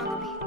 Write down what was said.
Dog